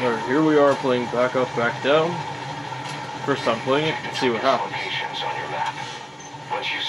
Alright, here we are playing back up, back down. First time playing it, let's see what happens.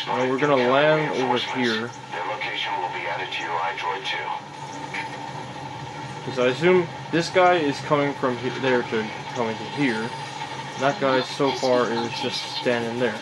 Well, we're gonna land over here. Their location will be added to your. Because I assume this guy is coming from he there to coming to here. That guy so far is just standing there.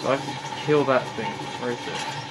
So I have to kill that thing right there.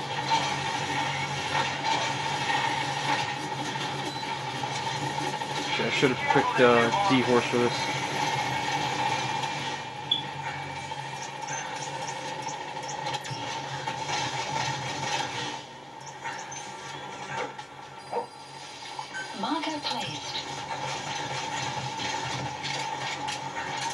Should have picked uh, D horse for this.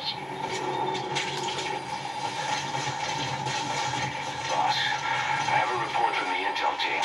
Boss, I have a report from the intel team.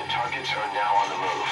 The targets are now on the move.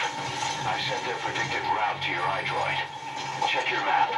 I've sent their predicted route to your iDroid. Check your map.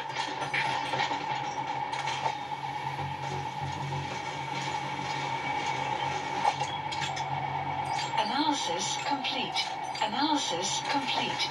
Analysis complete. Analysis complete.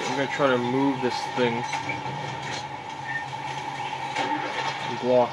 Gonna, I'm gonna try to move this thing. Block.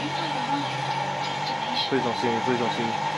Your destination. Please don't see me, please don't see me.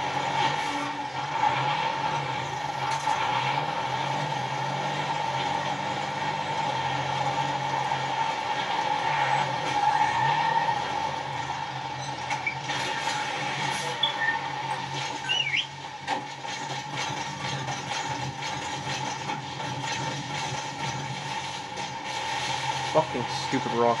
Fucking stupid rocks.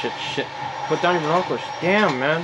Shit, shit. Put down your binoculars. Damn, man.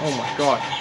Oh my god.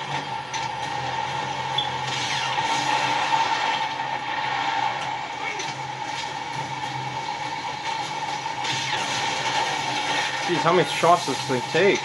Jeez, how many shots does this thing take?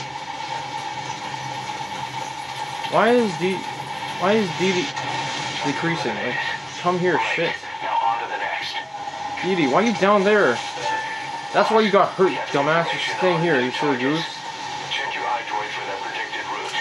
Why is D... Why is DD decreasing? Like, come here, shit. DD, why are you down there? That's why you got hurt, dumbass. You're staying here, you silly goose. Check your iDroid for their predicted route.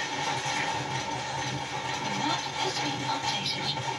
Map has been updated.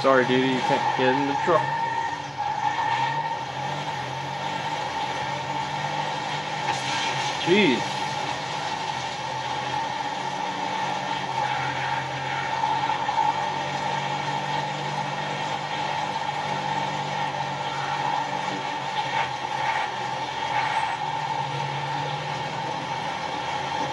Sorry, dude, you can't get in the truck. Jeez.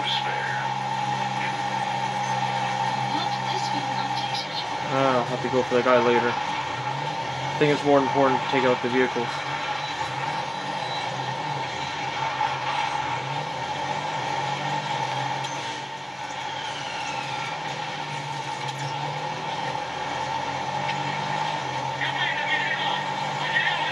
To spare. Map has been updated. Ah, I'll have to go for the guy later. I think it's more important to take out the vehicles.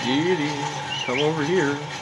Giddy, come over here.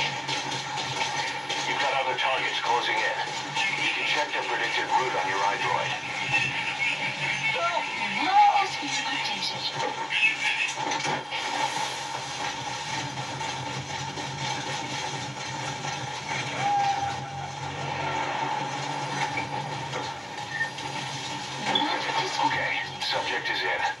Is in.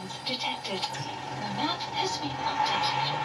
Presence detected. The map has been updated.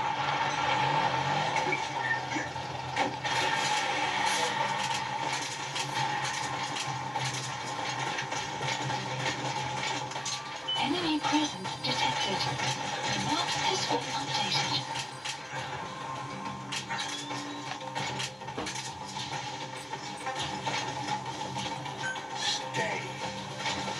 Enemy presence detected.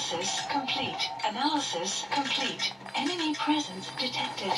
Analysis complete. Analysis complete. Enemy presence detected.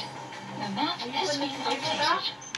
The map has been updated.